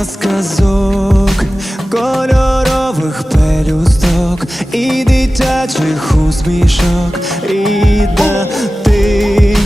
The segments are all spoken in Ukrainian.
для сказок, кольорових пелюсток і дитячих усмішок, іде ти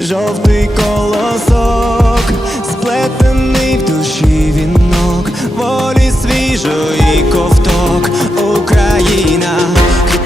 жовтий колосок, сплетений в душі вінок, волі свіжої ковток, Україна,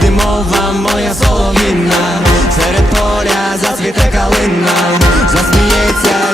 ти мова моя солов'їна, серед поля зацвіте калина, засміється.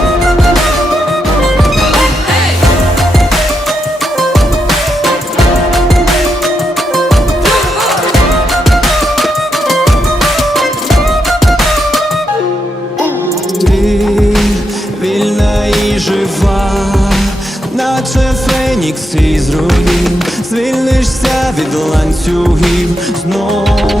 Фенікс із руїн, звільнишся від ланцюгів, знову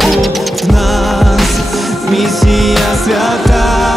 в нас місія свята,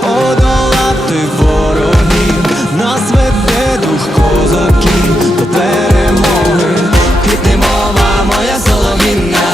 подолати ворогів, нас веде дух козаків. До перемоги, квітне мова моя солов'їна,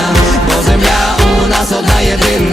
бо земля у нас одна єдина,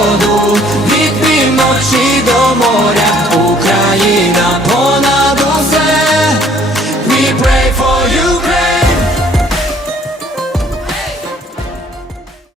народу, від півночі до моря, Україна понад усе. We pray for you.